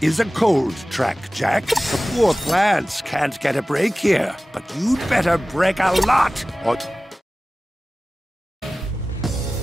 is a cold track, Jak. The poor plants can't get a break here, but you'd better break a lot, or...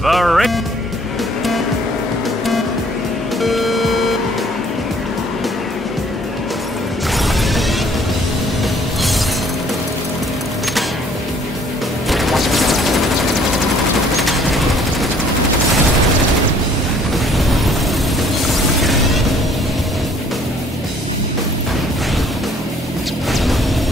The Rick...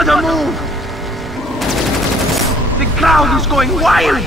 what a move! The crowd is going wild!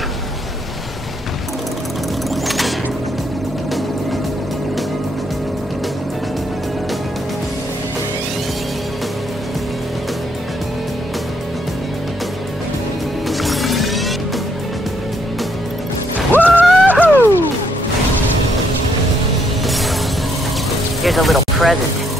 Here's a little present.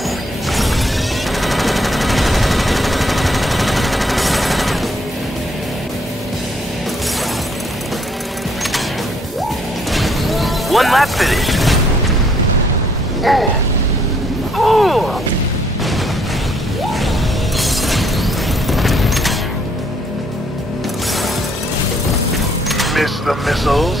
Miss the missiles.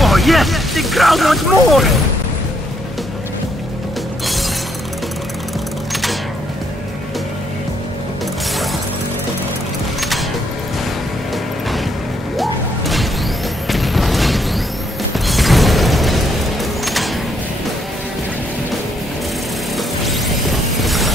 Oh yes! The crowd wants more!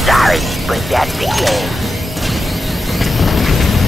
Sorry, but that's the game.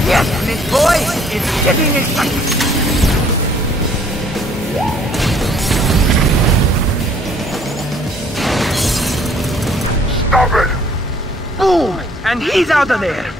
Yes, this boy is getting it. Stop it! Boom! And he's out of there!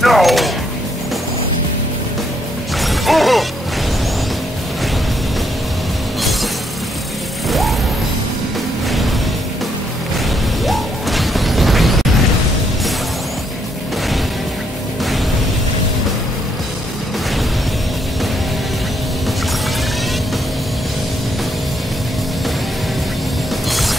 No! Oh!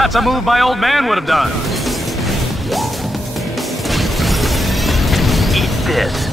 That's a move my old man would have done. Eat this.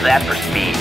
How's that for speed?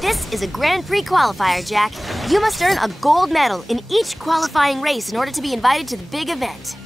This is a Grand Prix qualifier, Jak. You must earn a gold medal in each qualifying race in order to be invited to the big event.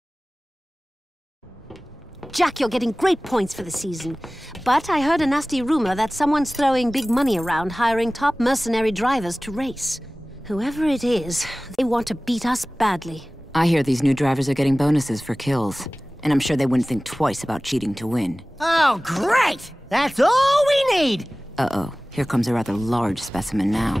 Jak, you're getting great points for the season. But I heard a nasty rumor that someone's throwing big money around hiring top mercenary drivers to race. Whoever it is, they want to beat us badly. I hear these new drivers are getting bonuses for kills. And I'm sure they wouldn't think twice about cheating to win. Oh, great! That's all we need! Uh-oh, here comes a rather large specimen now.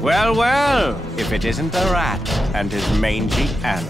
Well, well, if it isn't the rat and his mangy Anna.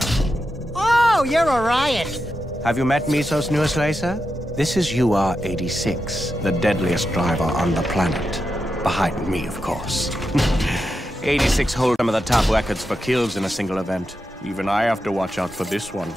Oh, you're a riot! Have you met Mizo's newest racer? This is UR-86, the deadliest driver on the planet. Behind me, of course. 86 holds some of the top records for kills in a single event. Even I have to watch out for this one.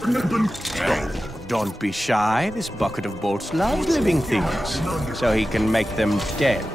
Don't be shy. This bucket of bolts loves living things, so he can make them dead.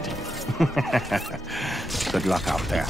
Good luck out there.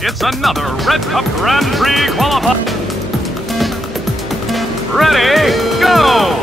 It's another Red Cup Grand Prix qualifier. Ready, go!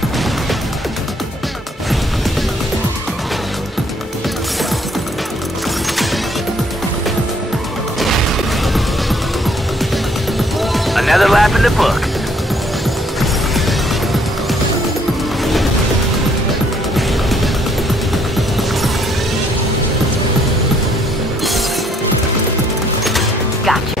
Gotcha.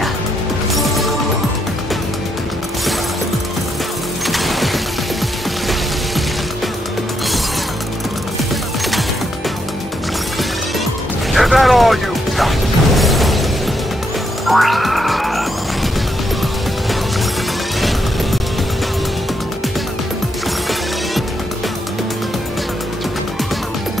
Is that all you got?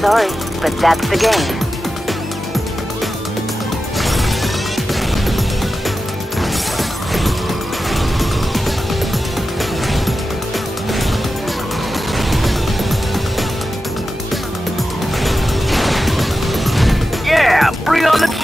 Sorry, but that's the game.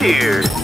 Here.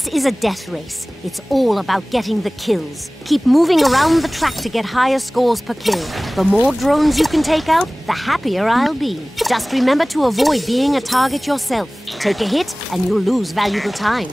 This is a death race. It's all about getting the kills. Keep moving around the track to get higher scores per kill. The more drones you can take out, the happier I'll be. Just remember to avoid being a target yourself. Take a hit, and you'll lose valuable time.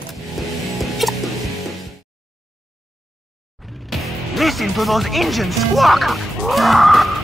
Listen to those engines squawk!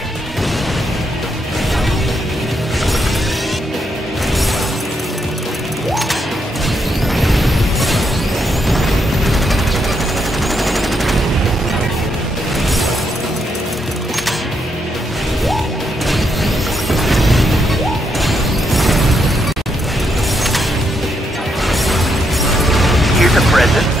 Present.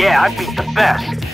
Yeah, I beat the best.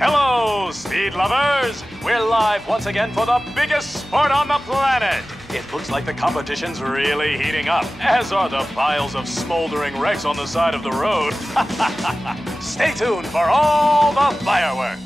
Hello, speed lovers! We're live once again for the biggest sport on the planet! It looks like the competition's really heating up, as are the piles of smoldering wrecks on the side of the road. Stay tuned for all the fireworks!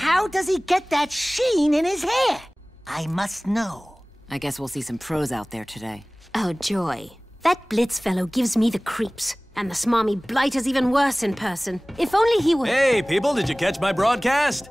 How does he get that sheen in his hair? I must know. I guess we'll see some pros out there today. Oh, joy. That Blitz fellow gives me the creeps. And the smarmy Blight is even worse in person. If only he were. Hey, people, did you catch my broadcast?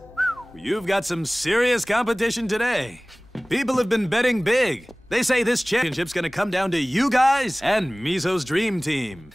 You've got some serious competition today. People have been betting big. They say this championship's gonna come down to you guys and Mizo's dream team.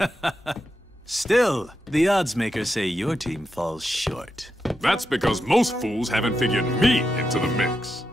Still, the odds makers say your team falls short. That's because most fools haven't figured me into the mix.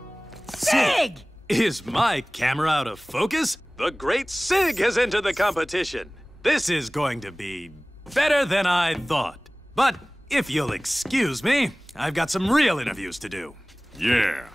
Sig! Is my camera out of focus? The great Sig has entered the competition. This is going to be better than I thought. But if you'll excuse me, I've got some real interviews to do. Yeah,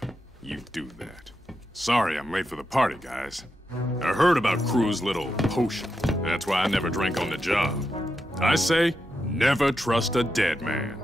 you do that. Sorry I'm late for the party, guys. I heard about Krew's little potion. That's why I never drank on the job. I say, never trust a dead man.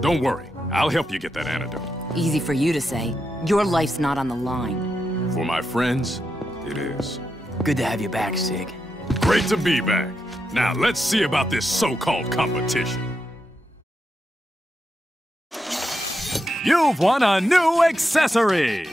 Don't worry, I'll help you get that antidote. Easy for you to say. Your life's not on the line. For my friends, it is. Good to have you back, Sig. Great to be back. Now let's see about this so-called competition. You've won a new accessory!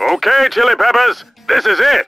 Okay, Chili Peppers, this is it.